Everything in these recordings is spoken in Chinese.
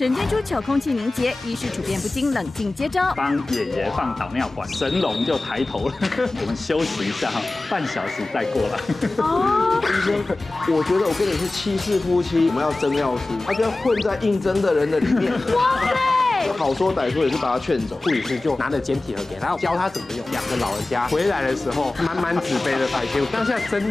整天出糗空气凝结，医师处变不惊，冷静接招。帮爷爷放导尿管，神龙就抬头了。我们休息一下哈，半小时再过来。哦，医生，我觉得我跟你是七世夫妻，我们要争药师，他就要混在应征的人的里面。哇塞！好说歹说也是把他劝走。护理师就拿着简体盒给他，教他怎么用。两个老人家回来的时候，满满纸杯的白切，当下真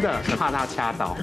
的怕他掐到。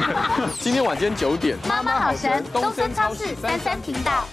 今天晚间九点，妈妈好神，东森超市三三频道。